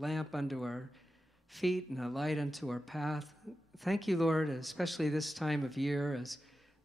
lamp unto our feet and a light unto our path. Thank you, Lord, especially this time of year as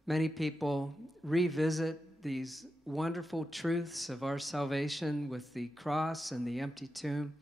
many people revisit these wonderful truths of our salvation with the cross and the empty tomb.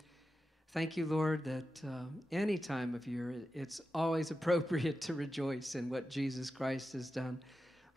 Thank you, Lord, that uh, any time of year it's always appropriate to rejoice in what Jesus Christ has done.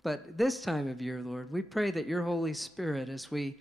But this time of year, Lord, we pray that your Holy Spirit, as we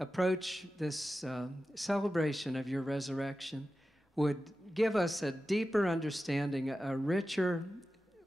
approach this uh, celebration of your resurrection, would give us a deeper understanding, a richer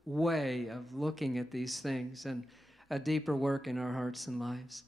way of looking at these things, and a deeper work in our hearts and lives.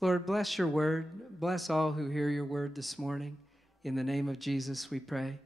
Lord, bless your word. Bless all who hear your word this morning. In the name of Jesus, we pray.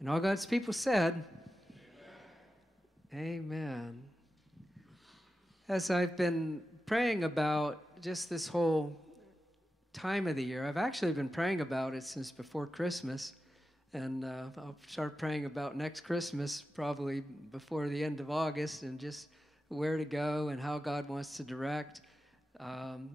And all God's people said, Amen. Amen. As I've been praying about just this whole time of the year, I've actually been praying about it since before Christmas. And uh, I'll start praying about next Christmas, probably before the end of August, and just where to go and how God wants to direct. Um,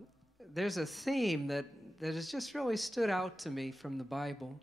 there's a theme that, that has just really stood out to me from the Bible.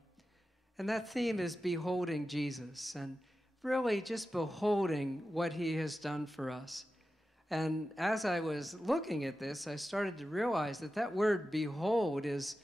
And that theme is beholding Jesus and really just beholding what he has done for us. And as I was looking at this, I started to realize that that word behold is,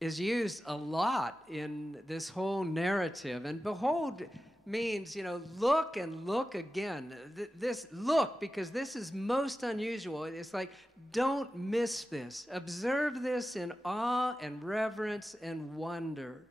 is used a lot in this whole narrative. And behold means, you know, look and look again. This look, because this is most unusual. It's like, don't miss this. Observe this in awe and reverence and wonder.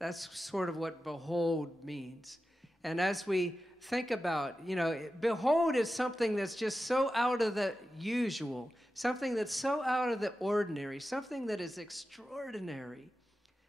That's sort of what behold means. And as we think about, you know, behold is something that's just so out of the usual, something that's so out of the ordinary, something that is extraordinary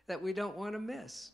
that we don't want to miss.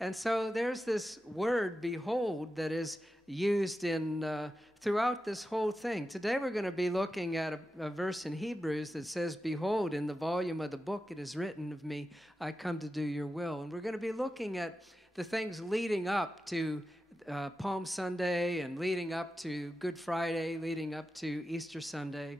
And so there's this word, behold, that is used in uh, throughout this whole thing. Today we're going to be looking at a, a, verse in Hebrews that says, Behold, in the volume of the book it is written of me, I come to do your will. And we're going to be looking at the things leading up to uh, Palm Sunday and leading up to Good Friday, leading up to Easter Sunday.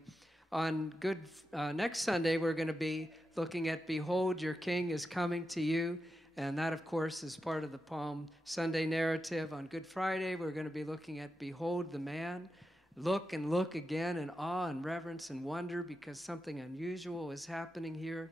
On Good uh, next Sunday, we're going to be looking at Behold, your King is coming to you. And that, of course, is part of the Palm Sunday narrative. On Good Friday, we're going to be looking at Behold the Man. Look and look again in awe and reverence and wonder because something unusual is happening here.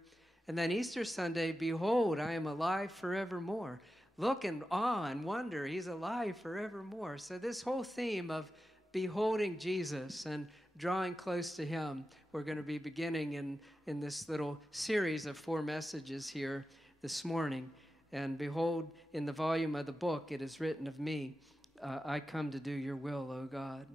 And then Easter Sunday, Behold, I am alive forevermore. Look and awe and wonder, He's alive forevermore. So, this whole theme of beholding Jesus and drawing close to Him, we're going to be beginning in, in this little series of four messages here this morning. And behold, in the volume of the book, it is written of me, uh, I come to do your will, O God.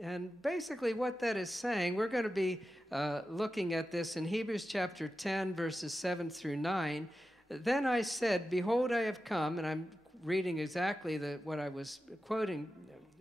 And basically, what that is saying, we're going to be uh, looking at this in Hebrews chapter 10, verses 7 through 9. Then I said, Behold, I have come, and I'm reading exactly the, what I was quoting,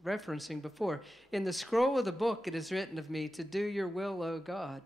referencing before. In the scroll of the book, it is written of me, To do your will, O God.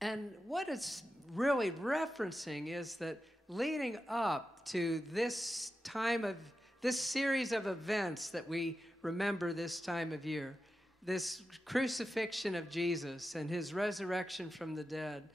And what it's really referencing is that leading up to this time of this series of events that we remember this time of year this crucifixion of Jesus and his resurrection from the dead.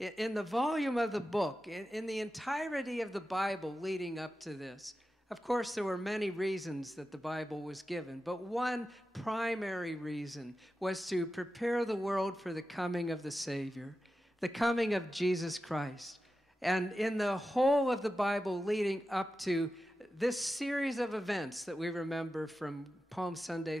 In the volume of the book, in, the entirety of the Bible leading up to this, of course, there were many reasons that the Bible was given, but one primary reason was to prepare the world for the coming of the Savior, the coming of Jesus Christ. And in the whole of the Bible leading up to this series of events that we remember from Palm Sunday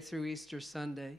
through Easter Sunday,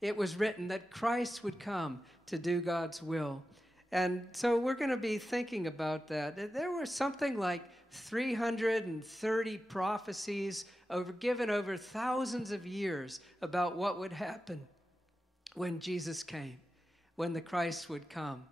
it was written that Christ would come to do God's will. And so we're going to be thinking about that. There were something like 330 prophecies over, given over thousands of years about what would happen when Jesus came, when the Christ would come.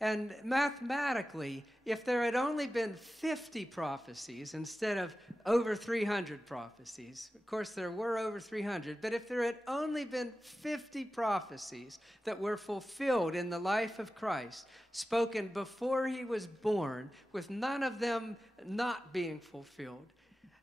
And mathematically, if there had only been 50 prophecies instead of over 300 prophecies, of course there were over 300, but if there had only been 50 prophecies that were fulfilled in the life of Christ, spoken before he was born, with none of them not being fulfilled,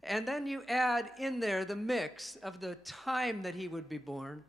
and then you add in there the mix of the time that he would be born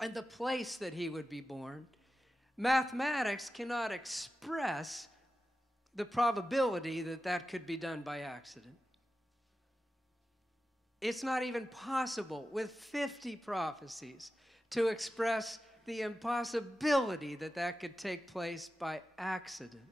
and the place that he would be born Mathematics cannot express the probability that that could be done by accident. It's not even possible with 50 prophecies to express the impossibility that that could take place by accident.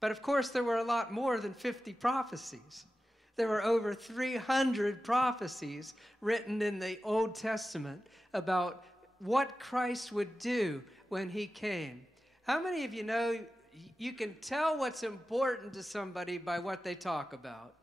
But of course, there were a lot more than 50 prophecies. There were over 300 prophecies written in the Old Testament about what Christ would do when he came. How many of you know you can tell what's important to somebody by what they talk about?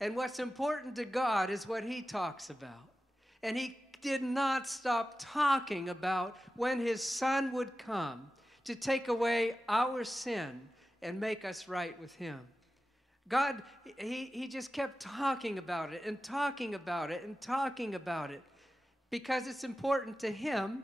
And what's important to God is what he talks about. And he did not stop talking about when his son would come to take away our sin and make us right with him. God, he, he just kept talking about it and talking about it and talking about it because it's important to him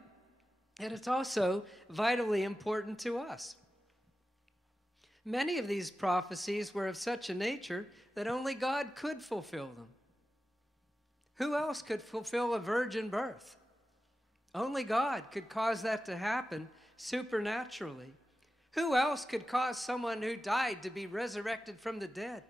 and it's also vitally important to us. Many of these prophecies were of such a nature that only God could fulfill them. Who else could fulfill a virgin birth? Only God could cause that to happen supernaturally. Who else could cause someone who died to be resurrected from the dead?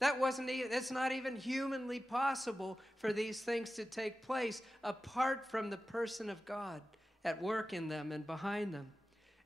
That wasn't it's not even humanly possible for these things to take place apart from the person of God at work in them and behind them.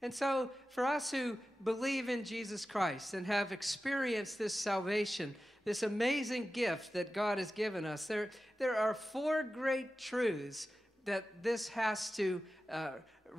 And so, for us who believe in Jesus Christ and have experienced this salvation, this amazing gift that God has given us, there, there are four great truths that this has to uh,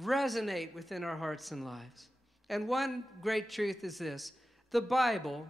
resonate within our hearts and lives. And one great truth is this the Bible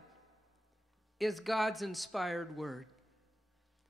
is God's inspired word.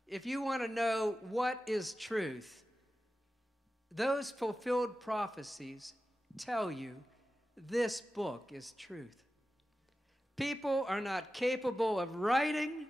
If you want to know what is truth, those fulfilled prophecies tell you this book is truth. People are not capable of writing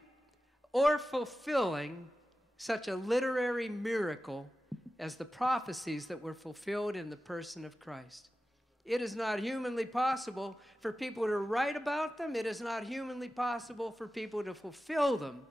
or fulfilling such a literary miracle as the prophecies that were fulfilled in the person of Christ. It is not humanly possible for people to write about them. It is not humanly possible for people to fulfill them.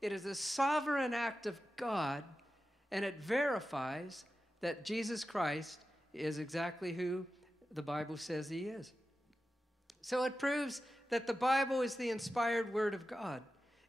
It is a sovereign act of God, and it verifies that Jesus Christ is exactly who the Bible says he is. So it proves that the Bible is the inspired word of God.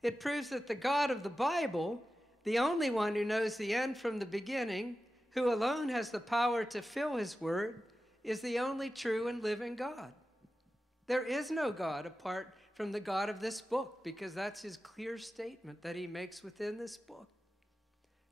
It proves that the God of the Bible, the only one who knows the end from the beginning, who alone has the power to fill his word, is the only true and living God. There is no God apart from the God of this book because that's his clear statement that he makes within this book.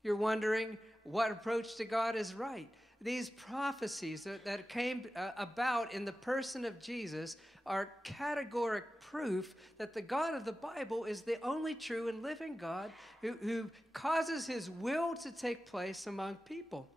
You're wondering what approach to God is right. These prophecies that, that came uh, about in the person of Jesus are categoric proof that the God of the Bible is the only true and living God who, who causes his will to take place among people.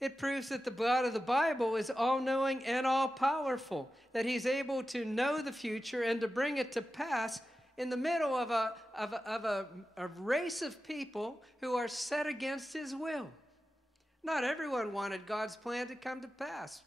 It proves that the God of the Bible is all knowing and all powerful, that he's able to know the future and to bring it to pass in the middle of a, of a, of a, a race of people who are set against his will. Not everyone wanted God's plan to come to pass.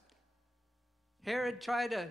Herod tried to,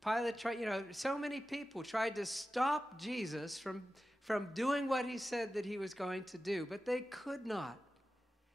Pilate tried, you know, so many people tried to stop Jesus from, from doing what he said that he was going to do, but they could not.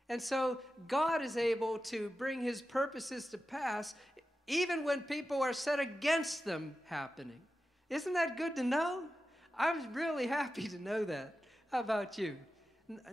And so God is able to bring his purposes to pass even when people are set against them happening. Isn't that good to know? I'm really happy to know that. How about you?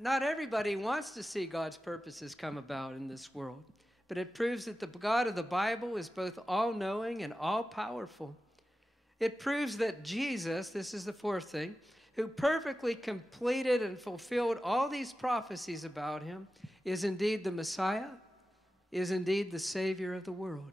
Not everybody wants to see God's purposes come about in this world, but it proves that the God of the Bible is both all knowing and all powerful. It proves that Jesus, this is the fourth thing, who perfectly completed and fulfilled all these prophecies about him, is indeed the Messiah, is indeed the Savior of the world.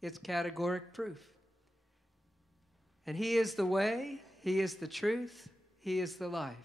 It's categoric proof. And He is the way, He is the truth, He is the life.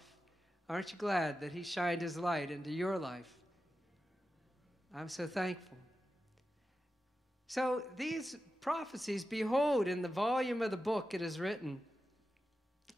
Aren't you glad that He shined His light into your life? I'm so thankful. So, these prophecies, behold, in the volume of the book it is written,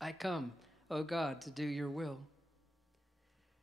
I come, O God, to do your will.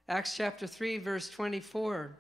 Acts chapter 3, verse 24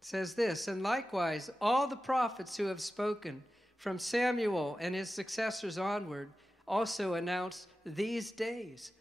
says this And likewise, all the prophets who have spoken from Samuel and his successors onward also announced these days.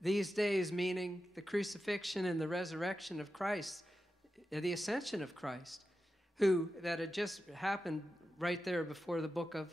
These days, meaning the crucifixion and the resurrection of Christ, uh, the ascension of Christ, who that had just happened right there before the book of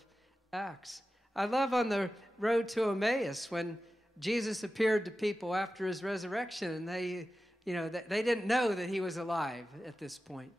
Acts. I love on the road to Emmaus when Jesus appeared to people after his resurrection and they, you know, they didn't know that he was alive at this point.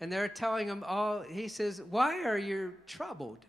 And they're telling him all, he says, Why are you troubled?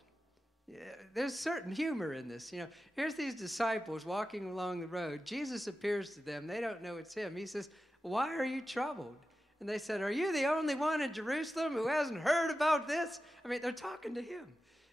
There's certain humor in this. You know, here's these disciples walking along the road. Jesus appears to them. They don't know it's him. He says, Why are you troubled? And they said, Are you the only one in Jerusalem who hasn't heard about this? I mean, they're talking to him.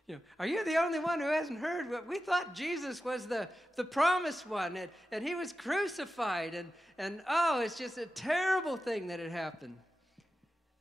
You know, are you the only one who hasn't heard? We thought Jesus was the, the promised one, and, and he was crucified, and, and oh, it's just a terrible thing that had happened.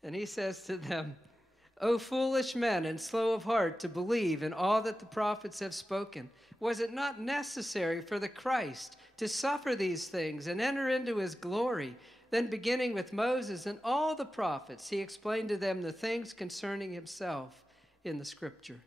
And he says to them, O foolish men and slow of heart to believe in all that the prophets have spoken. Was it not necessary for the Christ to suffer these things and enter into his glory? Then, beginning with Moses and all the prophets, he explained to them the things concerning himself in the scripture.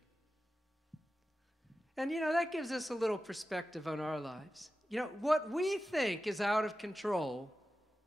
And you know, that gives us a little perspective on our lives. You know, what we think is out of control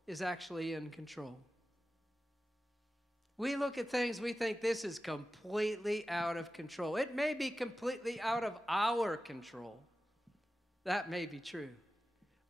is actually in control. We look at things, we think this is completely out of control. It may be completely out of our control. That may be true.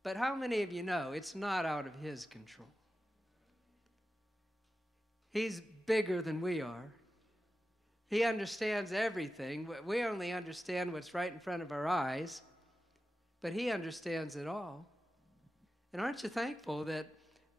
But how many of you know it's not out of His control? He's bigger than we are. He understands everything. We only understand what's right in front of our eyes, but He understands it all. And aren't you thankful that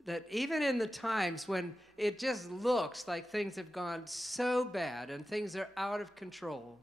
that even in the times when it just looks like things have gone so bad and things are out of control,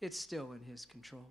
it's still in His control.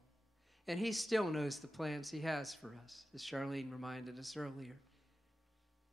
And He still knows the plans He has for us, as Charlene reminded us earlier.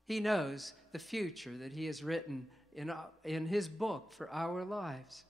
He knows the future that He has written in, in His book for our lives.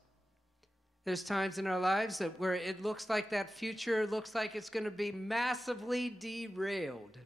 There's times in our lives that where it looks like that future looks like it's going to be massively derailed.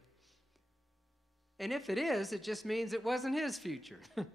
And if it is, it just means it wasn't his future.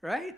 right?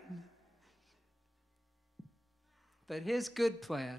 But his good plan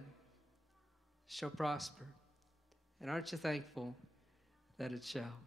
shall prosper. And aren't you thankful that it shall?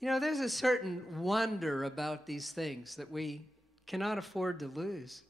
You know, there's a certain wonder about these things that we cannot afford to lose.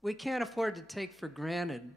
We can't afford to take for granted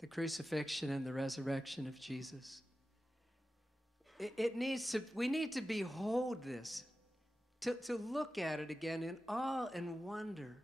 the crucifixion and the resurrection of Jesus it, needs to, we need to behold this, to, to look at it again in awe and wonder.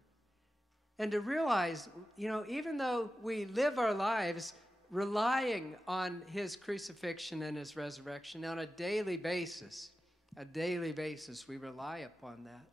And to realize, you know, even though we live our lives relying on his crucifixion and his resurrection on a daily basis, a daily basis, we rely upon that.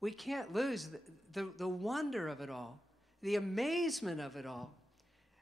We can't lose the, the, the, wonder of it all, the amazement of it all.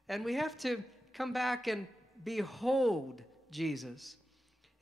And we have to come back and behold Jesus.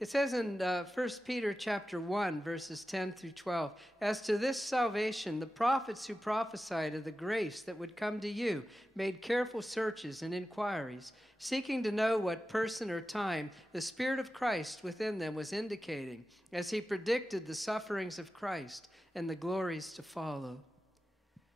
It says in uh, 1 Peter chapter 1 verses 10 through 12, as to this salvation the prophets who prophesied of the grace that would come to you made careful searches and inquiries, seeking to know what person or time the spirit of Christ within them was indicating as he predicted the sufferings of Christ and the glories to follow.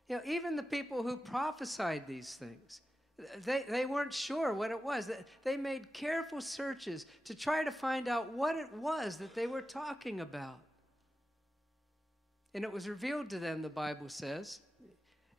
You know, even the people who prophesied these things, they, they weren't sure what it was. They made careful searches to try to find out what it was that they were talking about. And it was revealed to them, the Bible says,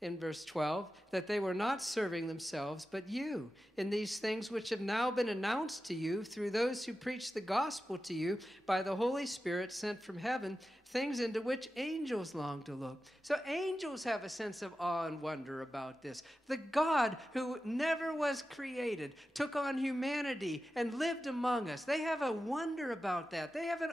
in verse 12 that they were not serving themselves, but you, in these things which have now been announced to you through those who preach the gospel to you by the Holy Spirit sent from heaven, things into which angels long to look. So angels have a sense of awe and wonder about this. The God who never was created took on humanity and lived among us. They have a wonder about that, they have an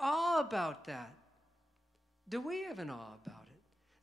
awe about that. Do we have an awe about?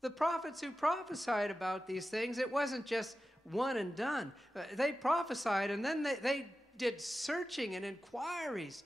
The prophets who prophesied about these things, it wasn't just one and done. Uh, they prophesied and then they, they did searching and inquiries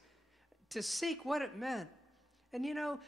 to seek what it meant. And you know,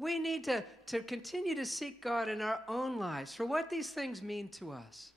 we need to, to continue to seek God in our own lives for what these things mean to us.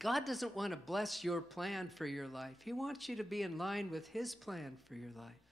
God doesn't want to bless your plan for your life. He wants you to be in line with His plan for your life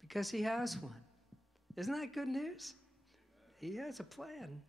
because He has one. Isn't that good news? He has a plan.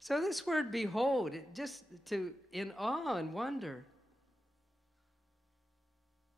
So this word behold, just to in awe and wonder.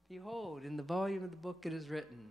Behold, in the volume of the book it is written.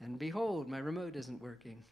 And behold, my remote isn't working.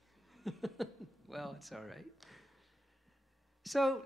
well, it's all right. So,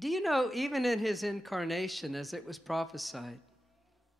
do you know, even in his incarnation, as it was prophesied,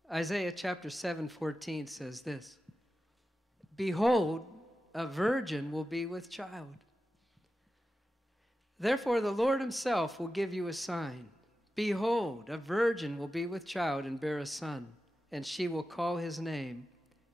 Isaiah chapter 7 14 says this Behold, a virgin will be with child. Therefore, the Lord himself will give you a sign. Behold, a virgin will be with child and bear a son, and she will call his name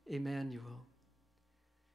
Emmanuel.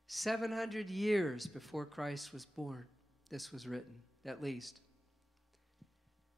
700 years before Christ was born, this was written, at least.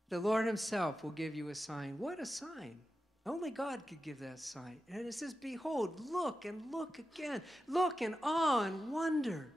The Lord Himself will give you a sign. What a sign! Only God could give that sign. And it says, Behold, look and look again. Look and awe and wonder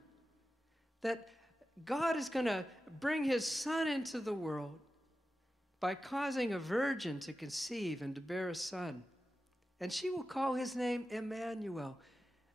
that God is going to bring His Son into the world by causing a virgin to conceive and to bear a son. And she will call his name Emmanuel.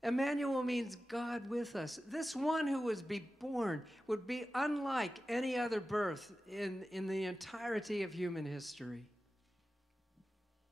Emmanuel means God with us. This one who was be born would be unlike any other birth in, in the entirety of human history.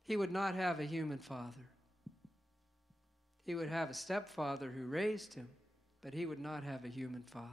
He would not have a human father. He would have a stepfather who raised him, but he would not have a human father.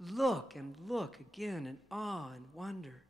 Look and look again in awe and wonder.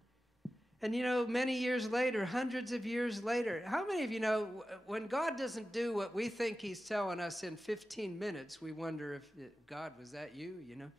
And you know, many years later, hundreds of years later, how many of you know when God doesn't do what we think He's telling us in 15 minutes, we wonder if eh, God, was that you, you know?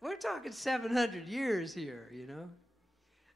We're talking 700 years here, you know?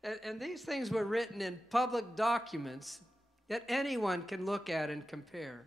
And, and these things were written in public documents that anyone can look at and compare.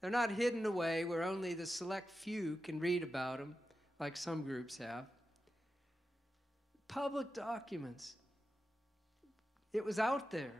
They're not hidden away where only the select few can read about them, like some groups have public documents. It was out there.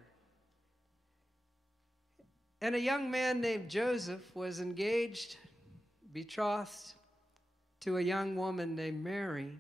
And a young man named Joseph was engaged, betrothed to a young woman named Mary.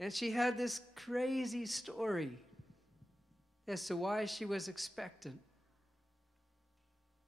And she had this crazy story as to why she was expectant.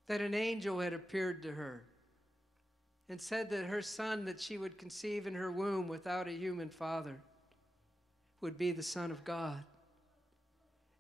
That an angel had appeared to her and said that her son that she would conceive in her womb without a human father would be the Son of God.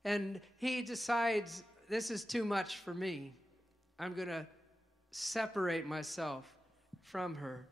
And he decides, this is too much for me. I'm going to separate myself from her.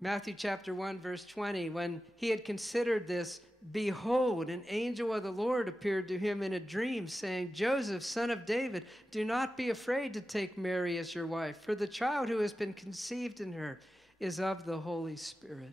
Matthew chapter 1, verse 20, when he had considered this, Behold, an angel of the Lord appeared to him in a dream, saying, Joseph, son of David, do not be afraid to take Mary as your wife, for the child who has been conceived in her is of the Holy Spirit.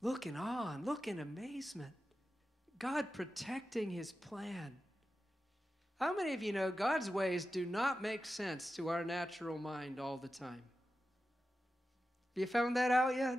Look in awe and look in amazement. God protecting his plan. How many of you know God's ways do not make sense to our natural mind all the time? You found that out yet?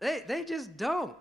They, they just don't.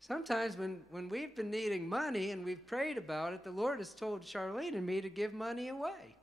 Sometimes when, when we've been needing money and we've prayed about it, the Lord has told Charlene and me to give money away.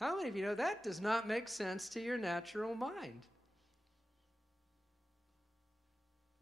How many of you know that does not make sense to your natural mind?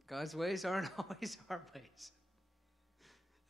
God's ways aren't always our ways.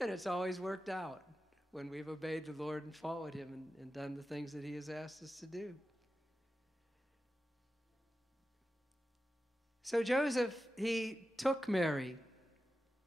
And it's always worked out when we've obeyed the Lord and followed Him and, and done the things that He has asked us to do. So Joseph, he took Mary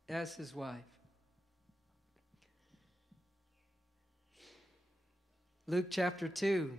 as his wife. Luke chapter 2,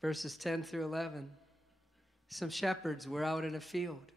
verses 10 through 11. Some shepherds were out in a field,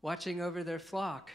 watching over their flock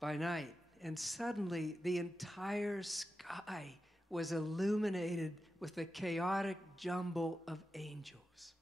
by night, and suddenly the entire sky was illuminated with a chaotic jumble of angels.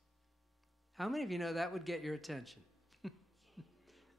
How many of you know that would get your attention?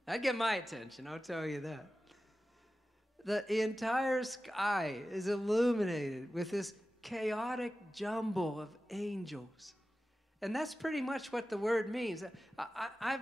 That'd get my attention, I'll tell you that. The entire sky is illuminated with this chaotic jumble of angels. And that's pretty much what the word means. I, have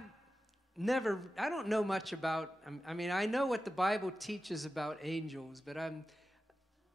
never, I don't know much about, I mean, I know what the Bible teaches about angels, but I'm,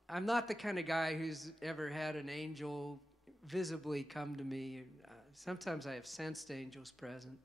I'm not the kind of guy who's ever had an angel visibly come to me uh, sometimes I have sensed angels present,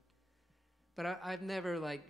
but I, I've never like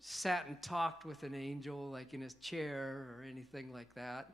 sat and talked with an angel like in his chair or anything like that.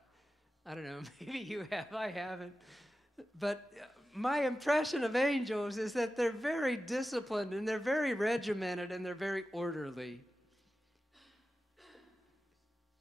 I don't know, maybe you have, I haven't. But uh, my impression of angels is that they're very disciplined and they're very regimented and they're very orderly.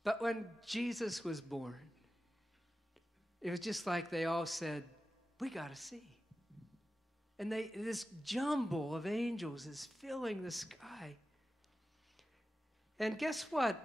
But when Jesus was born, it was just like they all said, we got to see. And they, this jumble of angels is filling the sky. And guess what?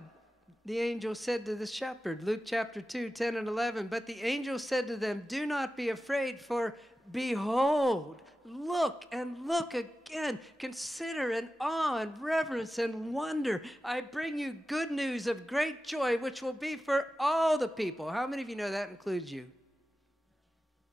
The angel said to the shepherd, Luke chapter 2, 10 and 11. But the angel said to them, Do not be afraid, for behold, look and look again. Consider in awe and reverence and wonder. I bring you good news of great joy, which will be for all the people. How many of you know that includes you?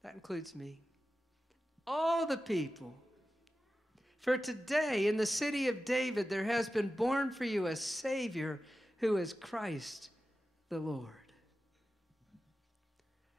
That includes me. All the people. For today, in the city of David, there has been born for you a Savior who is Christ the Lord.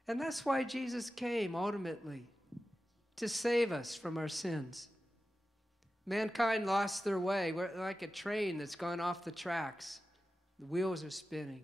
And that's why Jesus came ultimately to save us from our sins. Mankind lost their way. We're like a train that's gone off the tracks, the wheels are spinning.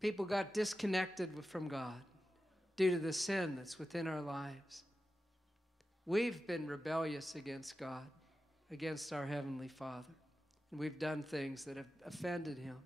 People got disconnected from God due to the sin that's within our lives. We've been rebellious against God, against our Heavenly Father, and we've done things that have offended Him.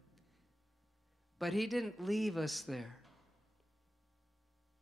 But He didn't leave us there.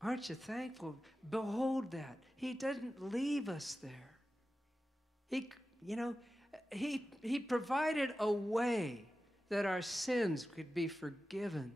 Aren't you thankful? Behold that. He didn't leave us there. He, you know, he, he provided a way that our sins could be forgiven.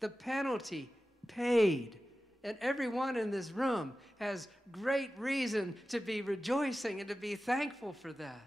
The penalty paid. And everyone in this room has great reason to be rejoicing and to be thankful for that.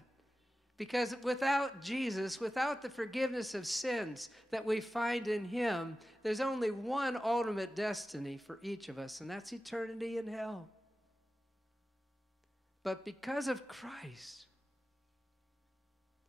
Because without Jesus, without the forgiveness of sins that we find in Him, there's only one ultimate destiny for each of us, and that's eternity in hell. But because of Christ,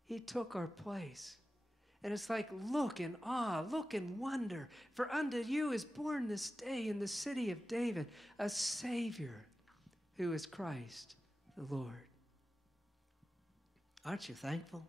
He took our place. And it's like, look in awe, look in wonder. For unto you is born this day in the city of David a Savior who is Christ the Lord. Aren't you thankful?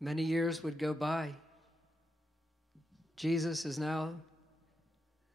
Many years would go by. Jesus is now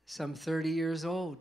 some 30 years old.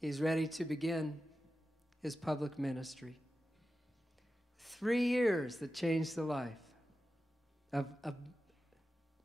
He's ready to begin his public ministry. Three years that changed the life of, of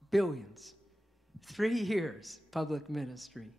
billions. Three years public ministry.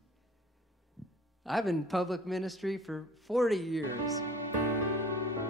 I've been in public ministry for 40 years.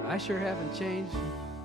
I sure haven't changed.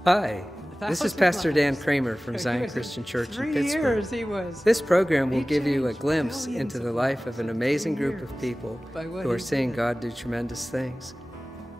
Hi, this is Pastor Dan Cramer from Zion Christian Church in Pittsburgh. Years he was. This program will give you a glimpse into the life of an amazing group of people who are seeing God do tremendous things.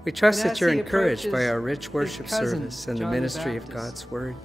We trust that you're encouraged by our rich worship service and the ministry of God's Word.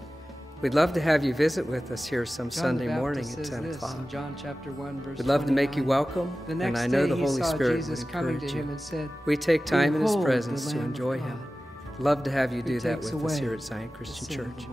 We'd love to have you visit with us here some John Sunday morning at 10 o'clock. John chapter 1, verse We'd love to make you welcome, and I know the Holy Spirit Jesus would encourage you. Said, we take time in His presence to enjoy Him. Love to have you do that with us here at Zion Christian Church.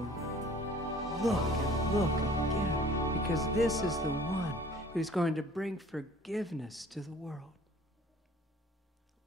Look and look again, because this is the one who's going to bring forgiveness to the world.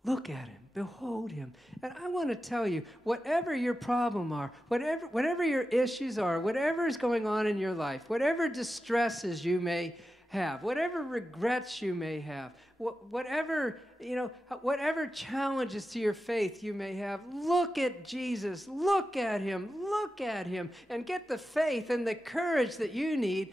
Look at him, behold him. And I want to tell you, whatever your problem are, whatever, whatever your issues are, whatever is going on in your life, whatever distresses you may have, whatever regrets you may have, whatever, you know, whatever challenges to your faith you may have, look at Jesus, look at him, look at him, and get the faith and the courage that you need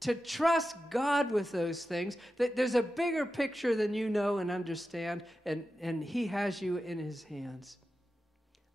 to trust God with those things, that there's a bigger picture than you know and understand, and, and He has you in His hands.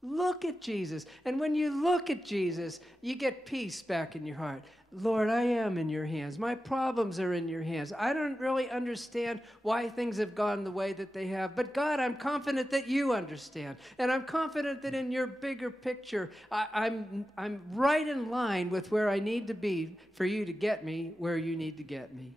Look at Jesus. And when you look at Jesus, you get peace back in your heart. Lord, I am in your hands. My problems are in your hands. I don't really understand why things have gone the way that they have. But God, I'm confident that you understand. And I'm confident that in your bigger picture, I, am I'm, I'm right in line with where I need to be for you to get me where you need to get me.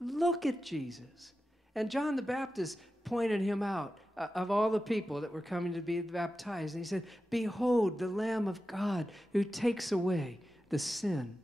Look at Jesus. And John the Baptist pointed him out uh, of all the people that were coming to be baptized. And he said, Behold, the Lamb of God who takes away the sin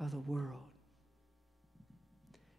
of the world.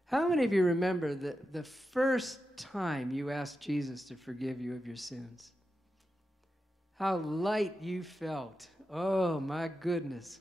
How many of you remember the, the first time you asked Jesus to forgive you of your sins? How light you felt. Oh, my goodness.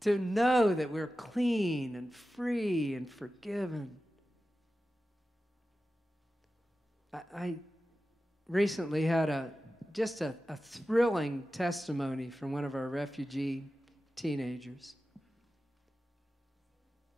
To know that we're clean and free and forgiven. I, I recently had a just a, a thrilling testimony from one of our refugee teenagers.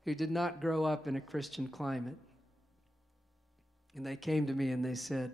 who did not grow up in a Christian climate. And they came to me and they said,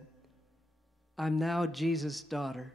I'm now Jesus' daughter,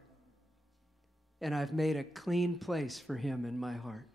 and I've made a clean place for him in my heart.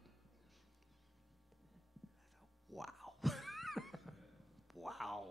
Thought, Wow. wow.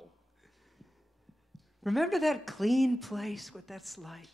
Remember that clean place, what that's like?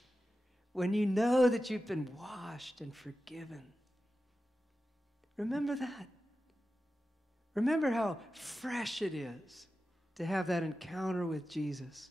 When you know that you've been washed and forgiven. Remember that. Remember how fresh it is to have that encounter with Jesus.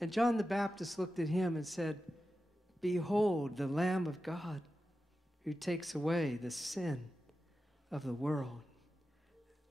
And John the Baptist looked at him and said, Behold, the Lamb of God who takes away the sin of the world.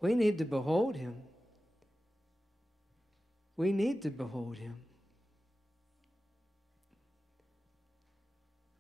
We need to behold him. We need to behold him.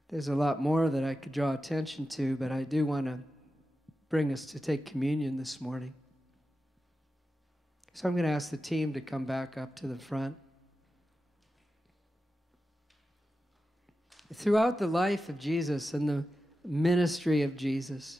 There's a lot more that I could draw attention to, but I do want to bring us to take communion this morning. So I'm going to ask the team to come back up to the front. Throughout the life of Jesus and the ministry of Jesus,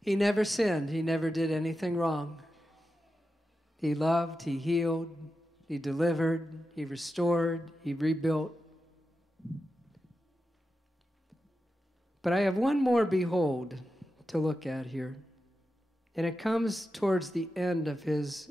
he never sinned, he never did anything wrong. He loved, he healed, he delivered, he restored, he rebuilt. But I have one more behold to look at here. And it comes towards the end of his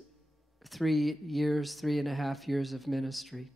three years, three and a half years of ministry,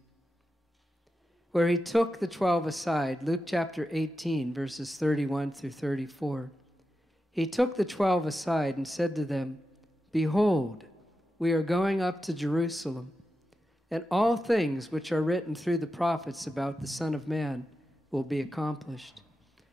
where he took the 12 aside. Luke chapter 18, verses 31 through 34. He took the 12 aside and said to them, Behold, we are going up to Jerusalem, and all things which are written through the prophets about the Son of Man will be accomplished.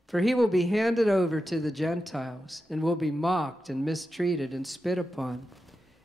For he will be handed over to the Gentiles, and will be mocked and mistreated and spit upon.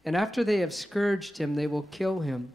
And after they have scourged him, they will kill him.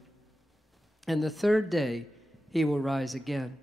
And the third day he will rise again.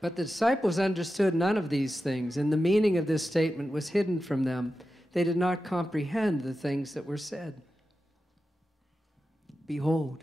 But the disciples understood none of these things, and the meaning of this statement was hidden from them. They did not comprehend the things that were said. Behold,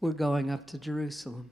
we're going up to Jerusalem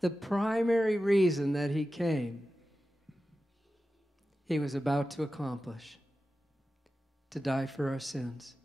the primary reason that he came, he was about to accomplish to die for our sins.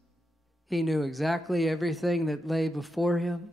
He knew exactly everything that lay before him,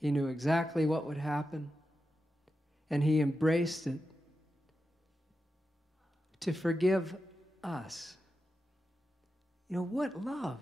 he knew exactly what would happen, and he embraced it to forgive us. You know, what love?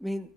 I mean,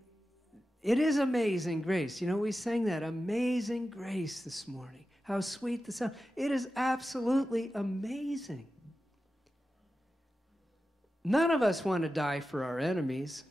it is amazing grace. You know, we sang that amazing grace this morning. How sweet the sound. It is absolutely amazing. None of us want to die for our enemies.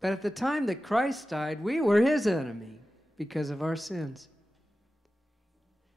But at the time that Christ died, we were his enemy because of our sins.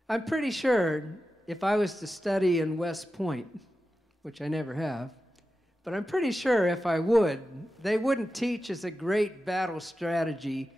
I'm pretty sure if I was to study in West Point, which I never have, but I'm pretty sure if I would, they wouldn't teach as a great battle strategy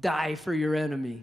die for your enemy.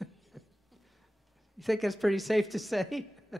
you think that's pretty safe to say?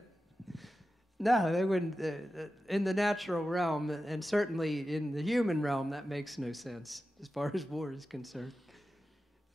no, they wouldn't. Uh, uh, in the natural realm, and certainly in the human realm, that makes no sense as far as war is concerned.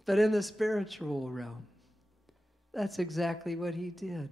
But in the spiritual realm, that's exactly what he did.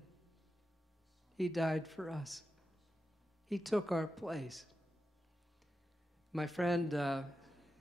He died for us. He took our place. My friend uh,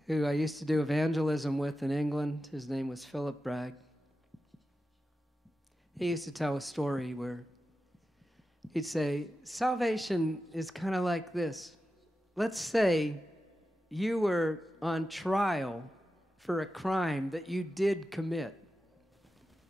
who I used to do evangelism with in England, his name was Philip Bragg. He used to tell a story where he'd say, Salvation is kind of like this. Let's say you were on trial for a crime that you did commit,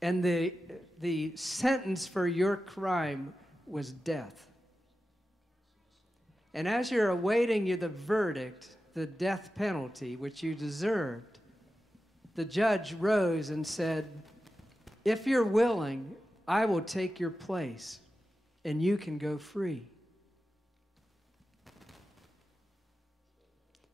and the, the sentence for your crime was death. And as you're awaiting the verdict, the death penalty, which you deserved, the judge rose and said, If you're willing, I will take your place and you can go free.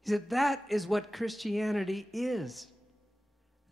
He said, That is what Christianity is.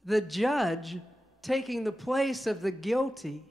The judge taking the place of the guilty,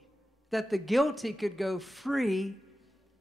that the guilty could go free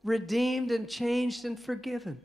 redeemed and changed and forgiven.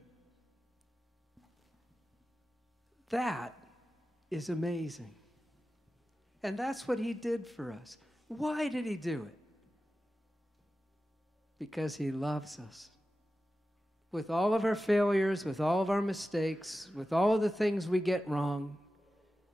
That is amazing. And that's what he did for us. Why did he do it? because He loves us. With all of our failures, with all of our mistakes, with all of the things we get wrong,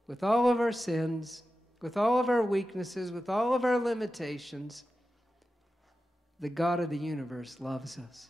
with all of our sins, with all of our weaknesses, with all of our limitations, the God of the universe loves us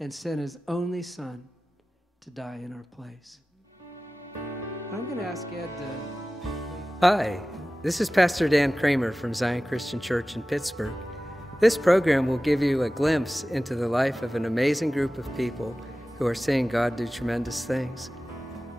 and sent His only Son to die in our place. I'm going to ask Ed to. Hi, this is Pastor Dan Cramer from Zion Christian Church in Pittsburgh. This program will give you a glimpse into the life of an amazing group of people who are seeing God do tremendous things.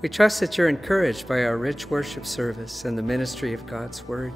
We trust that you're encouraged by our rich worship service and the ministry of God's Word.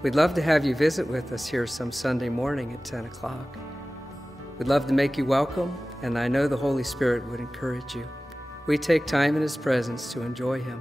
We'd love to have you visit with us here some Sunday morning at 10 o'clock. We'd love to make you welcome, and I know the Holy Spirit would encourage you. We take time in His presence to enjoy Him.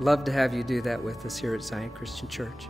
Love to have you do that with us here at Zion Christian Church.